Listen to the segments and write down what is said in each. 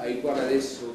ai quali adesso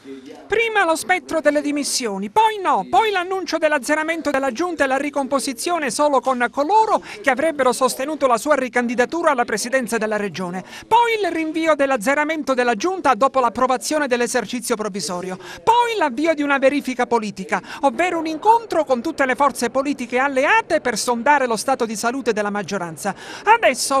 Prima lo spettro delle dimissioni, poi no, poi l'annuncio dell'azzeramento della giunta e la ricomposizione solo con coloro che avrebbero sostenuto la sua ricandidatura alla presidenza della regione, poi il rinvio dell'azzeramento della giunta dopo l'approvazione dell'esercizio provvisorio, poi l'avvio di una verifica politica, ovvero un incontro con tutte le forze politiche alleate per sondare lo stato di salute della maggioranza. Adesso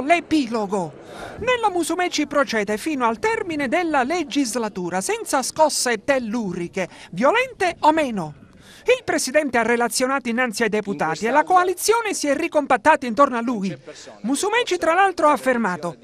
l'epilogo. Nello Musumeci procede fino al termine della legislatura, senza scosse telluriche, violente o meno. Il presidente ha relazionato innanzi ai deputati e la coalizione si è ricompattata intorno a lui. Musumeci tra l'altro ha affermato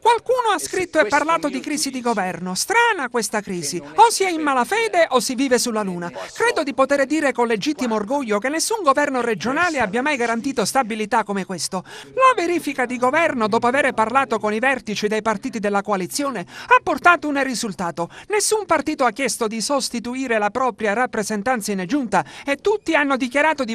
Qualcuno ha scritto e parlato di crisi di governo. Strana questa crisi. O si è in malafede o si vive sulla luna. Credo di poter dire con legittimo orgoglio che nessun governo regionale abbia mai garantito stabilità come questo. La verifica di governo, dopo aver parlato con i vertici dei partiti della coalizione, ha portato un risultato. Nessun partito ha chiesto di sostituire la propria rappresentanza in giunta e tutti hanno dichiarato di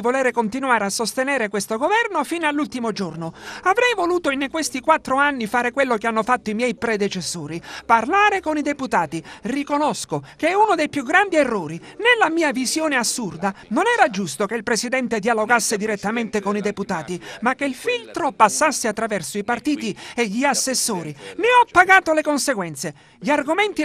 volere continuare a sostenere questo governo fino all'ultimo giorno. Avrei voluto in questi quattro anni fare quello che hanno fatto i miei predecessori, parlare con i deputati. Riconosco che è uno dei più grandi errori. Nella mia visione assurda non era giusto che il Presidente dialogasse direttamente con i deputati, ma che il filtro passasse attraverso i partiti e gli assessori. Ne ho pagato le conseguenze. Gli argomenti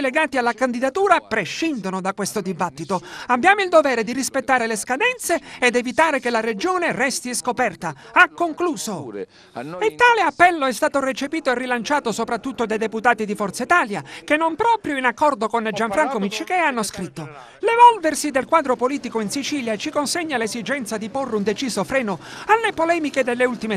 legati alla candidatura prescindono da questo dibattito. Abbiamo il dovere di rispettare rispettare le scadenze ed evitare che la regione resti scoperta. Ha concluso. E tale appello è stato recepito e rilanciato soprattutto dai deputati di Forza Italia, che non proprio in accordo con Gianfranco Miccichè hanno scritto L'evolversi del quadro politico in Sicilia ci consegna l'esigenza di porre un deciso freno alle polemiche delle ultime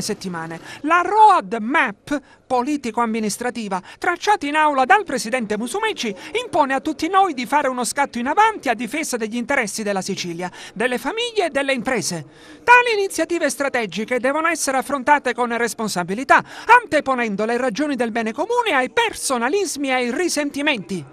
settimane. La road map politico-amministrativa tracciata in aula dal presidente Musumeci impone a tutti noi di fare uno scatto in avanti a difesa degli interessi della Sicilia, delle famiglie e delle imprese. Tali iniziative strategiche devono essere affrontate con responsabilità, anteponendo le ragioni del bene comune ai personalismi e ai risentimenti.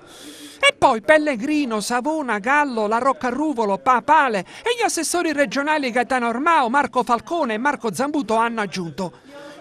E poi Pellegrino, Savona, Gallo, La Roccarruvolo, Papale e gli assessori regionali Gaetano Ormao, Marco Falcone e Marco Zambuto hanno aggiunto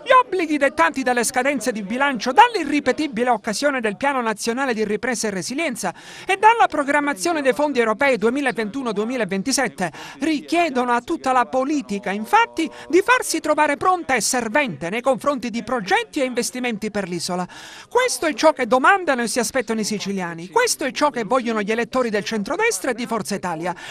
gli obblighi dettati dalle scadenze di bilancio, dall'irripetibile occasione del Piano Nazionale di Ripresa e Resilienza e dalla programmazione dei fondi europei 2021-2027 richiedono a tutta la politica, infatti, di farsi trovare pronta e servente nei confronti di progetti e investimenti per l'isola. Questo è ciò che domandano e si aspettano i siciliani. Questo è ciò che vogliono gli elettori del centrodestra e di Forza Italia,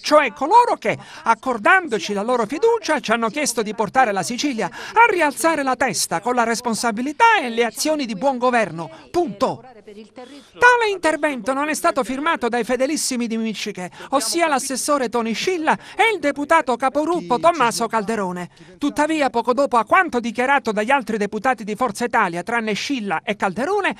cioè coloro che, accordandoci la loro fiducia, ci hanno chiesto di portare la Sicilia a rialzare la testa testa con la responsabilità e le azioni di buon governo. Punto. Tale intervento non è stato firmato dai fedelissimi di Michiche, ossia l'assessore Tony Scilla e il deputato capogruppo Tommaso Calderone. Tuttavia, poco dopo a quanto dichiarato dagli altri deputati di Forza Italia, tranne Scilla e Calderone,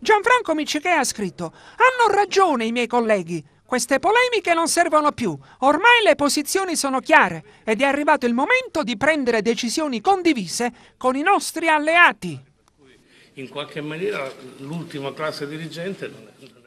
Gianfranco Michiche ha scritto «Hanno ragione i miei colleghi». Queste polemiche non servono più, ormai le posizioni sono chiare ed è arrivato il momento di prendere decisioni condivise con i nostri alleati. In qualche maniera l'ultima classe dirigente non è,